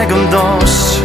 tego dość.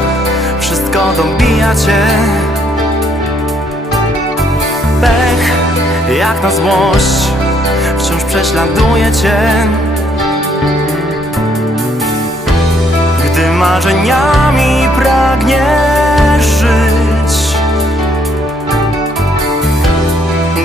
Wszystko dobija cię. Pech jak na złość. Wciąż prześladuje cię. Gdy marzeniami pragniesz żyć.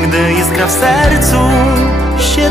Gdy iskra w sercu się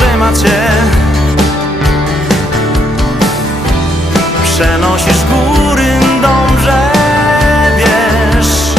trzyma cię Przenosisz góry, dobrze wiesz.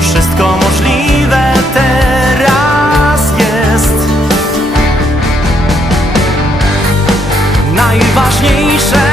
Wszystko możliwe teraz jest. Najważniejsze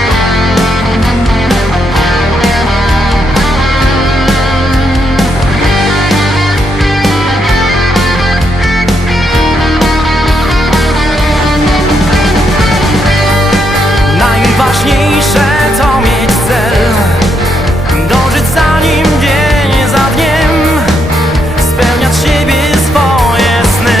siebie swoje sny.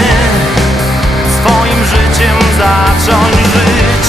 Swoim życiem zacząć żyć.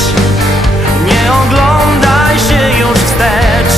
Nie oglądaj się już wstecz.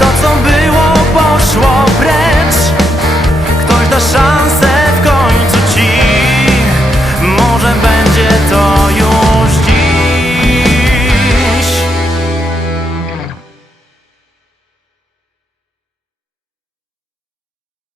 To co było poszło precz. Ktoś da szansę